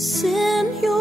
Send your